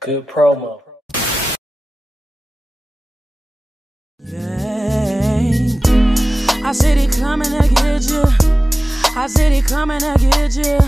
Good promo. I said he coming to get you. I said he coming to get you.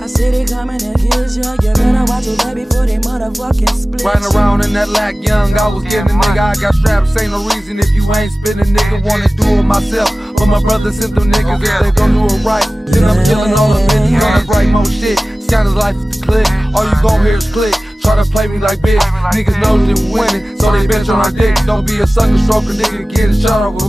I said he coming to get you. You better watch your baby for they motherfucking split. Riding around in that lack young, I was getting a nigga. I got straps, ain't no reason if you ain't spinning, nigga. Wanna do it myself, but my brother sent them niggas. If they gon' do it right, then I'm killing all the bitches on the Brightmo shit. Sound life is the click, all you gon' hear is click. Try to play me like bitch. Niggas know that we winning, so they bitch on our dick. Don't be a sucker stroker, nigga, get a shot off a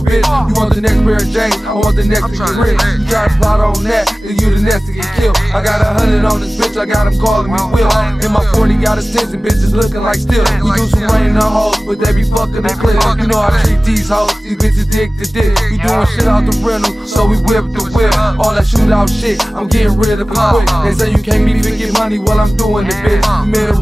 bitch. You want the next pair of James, I want the next to get rich. You try to plot on that, then you the next to get killed. I got a hundred on this bitch, I got him calling me Will. In my 40 got a and bitches looking like still. We do some rain on hoes, but they be fucking the clip. You know I treat these hoes, these bitches dick to dick. We doing shit out the rental, so we whip the whip. All that shootout shit, I'm getting rid of it quick. They say you can't be get money while I'm doing it, bitch. You made a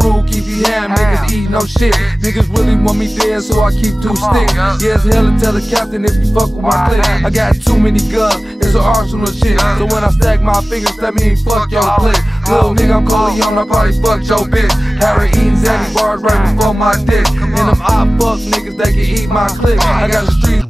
rule, keep your hand, niggas eat no shit. Niggas really want me dead, so I keep two sticks. Yeah, it's hell to tell the captain if you fuck with my clique. I got too many guns, it's an arsenal shit. So when I stack my fingers, that means fuck your clique. Little nigga, I'm on I probably fuck your bitch. Harry eating Zanny bars right before my dick. And them I fuck niggas that can eat my clique. I got the street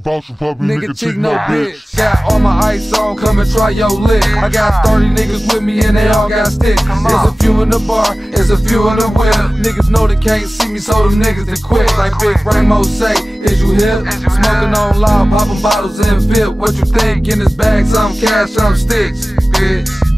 Nigga, chick no bitch. Got all my ice on, come and try your lick. I got 30 niggas with me and they all got sticks. There's a few in the bar, there's a few in the whip. Niggas know they can't see me, so them niggas they quit. Like Big Ramo say, is you hip? Smoking on loud, popping bottles in fit. What you think in this bag? Some cash, some sticks, bitch.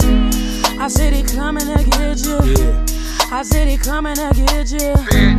I said he coming to get you. I said he coming to get you. Hey,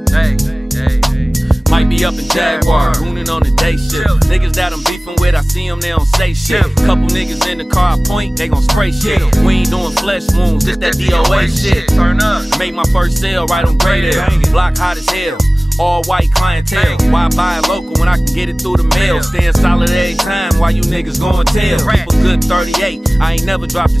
hey, hey. Might be up in Jaguar, gooning on the day shift. Niggas that I'm beefing with, I see them, they don't say shit. Couple niggas in the car, I point, they gon' spray shit. We ain't doing flesh wounds, just that DOA shit. Turn up. Made my first sale right on Great Hill. Block hot as hell. All white clientele. Why buy a local when I can get it through the mail? Staying solid every time while you niggas going tell. People good 38, I ain't never dropped a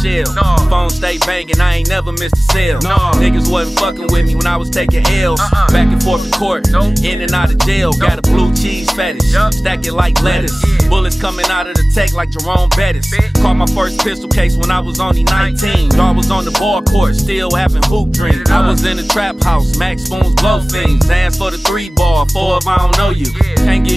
shell. Phone stay banging, I ain't never missed a sale. Niggas wasn't fucking with me when I was taking L's. Back and forth to court, in and out of jail. Got a blue cheese fetish, stack it like lettuce. Bullets coming out of the tech like Jerome Bettis. Caught my first pistol case when I was only 19. Dog was on the ball court, still having hoop dreams. I was in a trap house, Max Spoons, blow things. Dance for the three ball, four if I don't know you. Can't give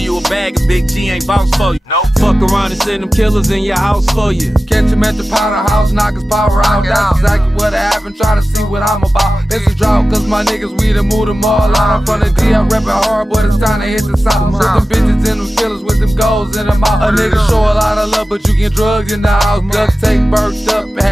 you a bag of Big G ain't vouch for you. Fuck around and send them killers in your house for you. Catch him at the powder house, knock his power out. That's exactly what happened. Try to see what I'm about. It's a drought, cause my niggas, we done moved them all out. I'm from the D, I'm reppin' hard, but it's time to hit the south. Put them bitches in them killers with them goals in them mouth. A nigga show a lot of love, but you get drugs in the house. Duct tape burst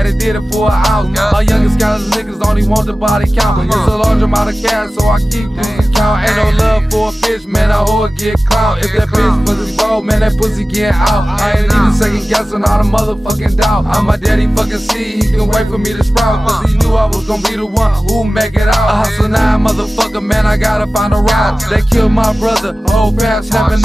it did it for a house. My youngest scholars niggas only want the body count. It's a large amount of cash, so I keep losing count. Ain't no love for a bitch, man, I hoe get clout. If that bitch pussy roll, man, that pussy get out. I ain't even second guessing all the motherfucking doubt. I'm my daddy fucking see, he can wait for me to sprout. Cause he knew I was gonna be the one who make it out. I hustle now, motherfucker, man, I gotta find a route. They killed my brother, whole fam snapping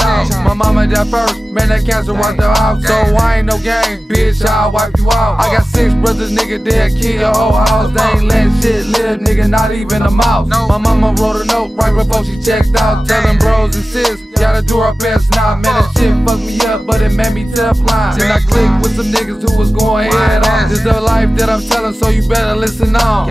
out. My mama died first, man, that cancer wiped her out. So I ain't no game, bitch, I'll wipe you out. I got six brothers, nigga, dead, kill your whole house. They ain't letting shit live, nigga, not even a mouse. My mama wrote a note right before she checked out, telling bros and sis, gotta do our best now. Man, that shit fucked me up, but it made me tough line. Then I clicked with some niggas who was going head on. This the life that I'm telling, so you better listen on.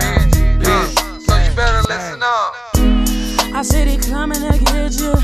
Bitch, so you better listen on. I said he coming to get you.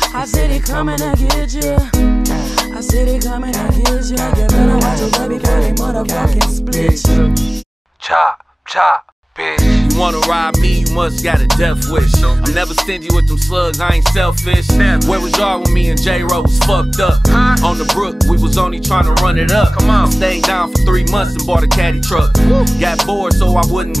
I said he coming to get you. He coming to get you. You better watch your baby for they motherfucking split. Chop, chop, bitch. You wanna ride me, you must got a death wish. I'm never stingy with them slugs, I ain't selfish. Where was y'all when me and J Ro was fucked up? On the brook, we was only trying to run it up. Come on. I stayed down for three months and bought a caddy truck. Got bored, so I wouldn't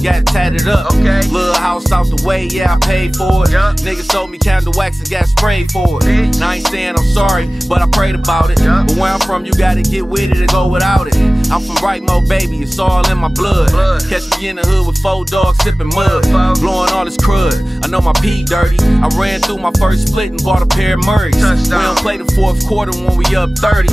get tatted up. Okay. Little house out the way, yeah, I paid for it. Yeah. Niggas sold me candle wax and got sprayed for it. And I ain't saying I'm sorry, but I prayed about it. Yeah. But where I'm from, you gotta get with it and go without it. I'm from Brightmo, baby, it's all in my blood. Blood. Catch me in the hood with four dogs sipping mud, blowing all this crud. I know my pee dirty. I ran through my first split and bought a pair of Murrays. Touchdown. We don't play the fourth quarter when we up 30.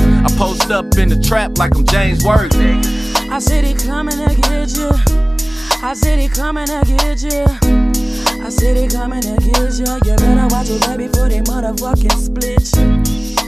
I post up in the trap like I'm James Worthy. I said he coming to get you. I said he coming to get you. I said he coming to get you. You better watch your baby for they motherfucking split.